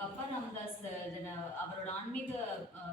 பப்பா ராமதாஸ் அவரோட ஆன்மீக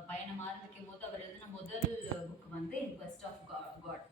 பயணம் ஆரம்பிக்கும் போது அவர் எழுதின முதல் புக் வந்து இன் கொஸ்ட் ஆஃப் காட்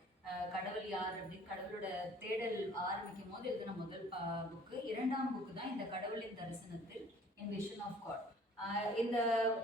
கடவுள் யார் அப்படின்னு கடவுளோட தேடல் ஆரம்பிக்கும் போது எழுதின முதல் புக்கு இரண்டாம் புக்கு தான் இந்த கடவுளின் தரிசனத்தில் இன் விஷன் ஆஃப் காட் இந்த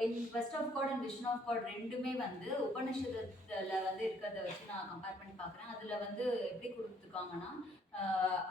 in quest of God and vision of God ரெண்டுமே வந்து உபனிஷதத்துல வந்து இருக்கிறத வச்சு நான் கம்பேர் பண்ணி பார்க்குறேன். அதில் வந்து எப்படி கொடுத்துருக்காங்கன்னா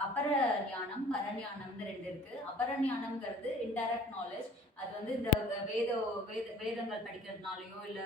அபர ஞானம் பரஞானம்னு ரெண்டு இருக்கு. அபர ஞானம்ங்கிறது இன்டைரக்ட் நாலேஜ் அது வந்து இந்த வேத வேத வேதங்கள் படிக்கிறதுனாலயோ இல்ல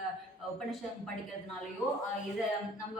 உபனிஷம் படிக்கிறதுனாலயோ இதை நம்ம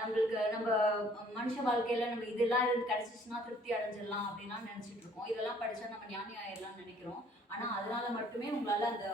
நம்மளுக்கு நம்ம மனுஷ வாழ்க்கையில நம்ம இதெல்லாம் இருந்து கிடைச்சிச்சுன்னா திருப்தி அடைஞ்சிடலாம் அப்படின்லாம் நினைச்சிட்டு இருக்கோம். இதெல்லாம் படிச்சா நம்ம ஞானி ஆயிடலாம்னு நினைக்கிறோம். ஆனா அதனால மட்டுமே உங்களால அந்த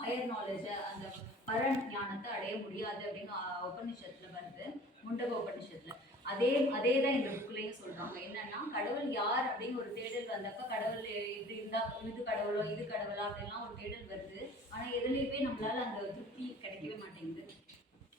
ஹையர் நாலேஜ அந்த பர ஞானத்தை அடைய முடியாது அப்படின்னு உபநிஷத்துல வருது முண்டக உபநிஷத்துல. அதே அதே தான் இந்த புக்லயும் சொல்றாங்க. என்னன்னா கடவுள் யார் அப்படின்னு ஒரு வந்தப்ப கடவுள் இப்படி இருந்தா இது கடவுளோ இது கடவுளா அப்படின்லாம் ஒரு தேடல் வருது. ஆனா எதுலையுமே நம்மளால அந்த திருப்தி கிடைக்கவே மாட்டேங்குது.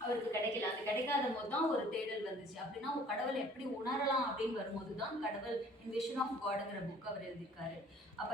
அவருக்கு கிடைக்கல. அது கிடைக்காத போது தான் ஒரு தேடல் வந்துச்சு. அப்படின்னா கடவுளை எப்படி உணரலாம் அப்படின்னு வரும்போது தான் கடவுள் இன் விஷன் ஆஃப் காடுங்கிற புக் அவர் எழுதியிருக்காரு. அப்ப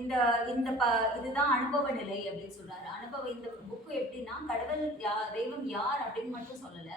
இந்த இந்த ப இதுதான் அனுபவ நிலை அப்படின்னு சொல்றாரு. அனுபவ இந்த புக்கு எப்படின்னா கடவுள் யா தெய்வம் யார் அப்படின்னு மட்டும் சொல்லல.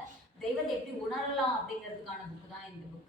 தெய்வத்தை எப்படி உணரலாம் அப்படிங்கிறதுக்கான புக்கு தான் இந்த புக்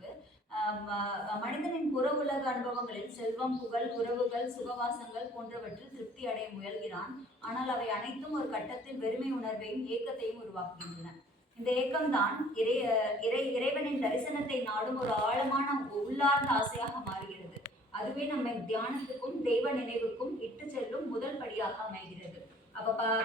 மனிதனின் புற உலக அனுபவங்களில் செல்வம் புகழ் உறவுகள் சுகவாசங்கள் போன்றவற்றில் திருப்தி அடைய முயல்கிறான். ஆனால் அவை அனைத்தும் ஒரு கட்டத்தில் வெறுமை உணர்வையும் ஏக்கத்தையும் உருவாக்குகின்றன. இந்த ஏக்கம்தான் இறை இறை இறைவனின் தரிசனத்தை நாடும் ஒரு ஆள்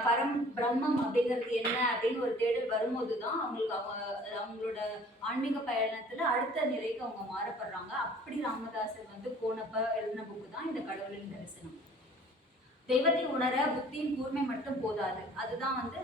பரம் பிரம்மம் அப்படிங்கிறது என்ன அப்படின்னு ஒரு தேடல் வரும்போது தான் அவங்களுக்கு அவங்க அவங்களோட ஆன்மீக பயணத்துல அடுத்த நிலைக்கு அவங்க மாறப்படுறாங்க. அப்படி ராமதாசர் வந்து போனப்ப எழுதின புக்கு தான் இந்த கடவுளின் தரிசனம். தெய்வத்தை உணர புத்தியின் கூர்மை மட்டும் போதாது. அதுதான் வந்து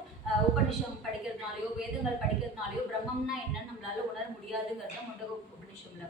உபநிஷம் உபனிஷம் படிக்கிறதுனாலயோ வேதங்கள் படிக்கிறதுனாலயோ பிரம்மம்னா என்னன்னு நம்மளால உணர முடியாதுங்கிறது தான் முண்டக உபனிஷம்ல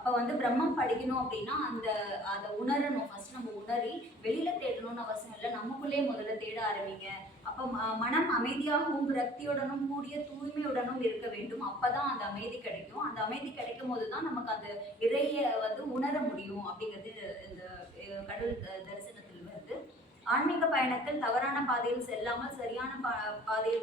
அப்போ வந்து பிரம்மம் படிக்கணும் அப்படின்னா அந்த அதை உணரணும். ஃபர்ஸ்ட் நம்ம உணரி வெளியில தேடணும்னு அவசியம் இல்லை. நமக்குள்ளே முதல்ல தேட ஆரம்பிங்க. அப்போ ம- மனம் அமைதியாகவும் விரக்தியுடனும் கூடிய தூய்மையுடனும் இருக்க வேண்டும். அப்பதான் அந்த அமைதி கிடைக்கும். அந்த அமைதி கிடைக்கும் போது தான் நமக்கு அந்த இறைய வந்து உணர முடியும் அப்படிங்கிறது இந்த கடல் கடவுள் தரிசனத்தில் வருது. ஆன்மீக பயணத்தில் தவறான பாதையில் செல்லாமல் சரியான பா பாதையில்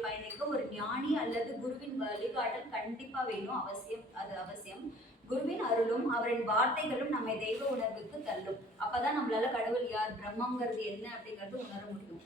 பயணிக்க ஒரு ஞானி அல்லது குருவின் வழிகாட்டல் கண்டிப்பாக வேணும். அவசியம் அது அவசியம். குருவின் அருளும் அவரின் வார்த்தைகளும் நம்மை தெய்வ உணர்வுக்கு தள்ளும். அப்பதான் நம்மளால கடவுள் யார் பிரம்மங்கிறது என்ன அப்படிங்கிறது உணர முடியும்.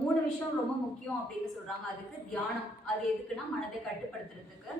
மூணு விஷயம் ரொம்ப முக்கியம் அப்படின்னு சொல்றாங்க. அதுக்கு தியானம். அது எதுக்குன்னா மனதை கட்டுப்படுத்துறதுக்கு.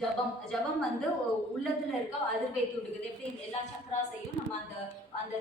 ஜபம். ஜபம் வந்து உள்ளத்துல இருக்க அதிர்வை தூண்டுகிறது. எப்படி? எல்லா சக்கராசையும் நம்ம அந்த அந்த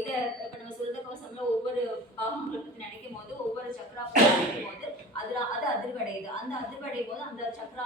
இதை இப்ப நம்ம சுரத கவசம்ல ஒவ்வொரு பாகங்களை பத்தி நினைக்கும் போது ஒவ்வொரு சக்கரா நினைக்கும் போது அதுல அது அதிர்வடையுது. அந்த அதிர்வடையும் போது அந்த சக்கரா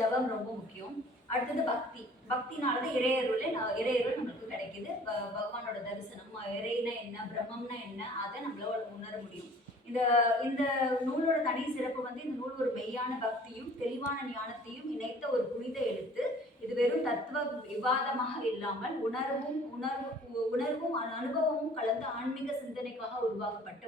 ஜபம் ரொம்ப முக்கியம். அடுத்தது பக்தி. பக்தினாலதான் இறையருளே இறையருள் நம்மளுக்கு கிடைக்குது. பகவானோட தரிசனம் இறைனா என்ன பிரம்மம்னா என்ன அதை நம்மளால உணர முடியும். இந்த இந்த நூலோட தனி சிறப்பு வந்து இந்த நூல் ஒரு மெய்யான பக்தியும் தெளிவான ஞானத்தையும் இணைத்த ஒரு புனித எழுத்து. இது வெறும் தத்துவ விவாதமாக இல்லாமல் உணர்வும் உணர்வு உணர்வும் அனுபவமும் கலந்து ஆன்மீக சிந்தனைக்காக உருவாக்கப்பட்ட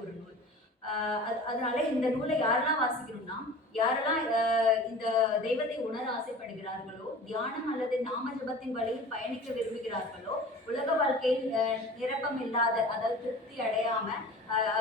ஒரு நூல். அதனால இந்த நூலை யாரெல்லாம் வாசிக்கணும்னா யாரெல்லாம் இந்த தெய்வத்தை உணர ஆசைப்படுகிறார்களோ தியானம் அல்லது நாம ஜபத்தின் வழியில் பயணிக்க விரும்புகிறார்களோ உலக வாழ்க்கையில் நிரப்பம் இல்லாத அதாவது திருப்தி அடையாம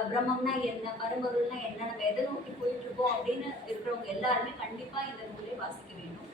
பிரம்மம்னா என்ன பரம்பொருள்னா என்ன நம்ம எதை நோக்கி போயிட்டு இருக்கோம் அப்படின்னு இருக்கிறவங்க எல்லாருமே கண்டிப்பா இந்த நூலை வாசிக்க வேண்டும்.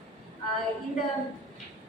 இந்த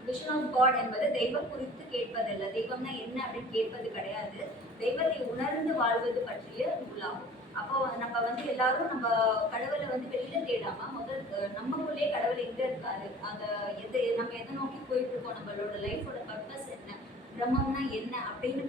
விஷன் ஆஃப் காட் என்பது தெய்வம் குறித்து கேட்பதல்ல. தெய்வம்னா என்ன அப்படின்னு கேட்பது கிடையாது. தெய்வத்தை உணர்ந்து வாழ்வது பற்றிய நூலாகும். அப்போ நம்ம வந்து எல்லாரும் நம்ம கடவுளை வந்து வெளியில தேடாம முதல் அஹ், நமக்குள்ளே கடவுள் எங்க இருக்காரு? அந்த எது நம்ம எதை நோக்கி போயிட்டு இருக்கோம் நம்மளோட லைஃபோட பர்பஸ் என்ன? பிரம்மம்னா என்ன? அப்படின்னு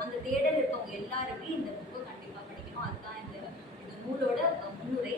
அந்த தேடல் இருக்கவங்க எல்லாருமே இந்த புக்கை கண்டிப்பா படிக்கணும். அதுதான் இந்த இந்த நூலோட முன்னுரை.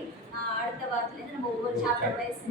அடுத்த வாரத்துல இருந்து நம்ம ஒவ்வொரு சாப்டர் வைஸ்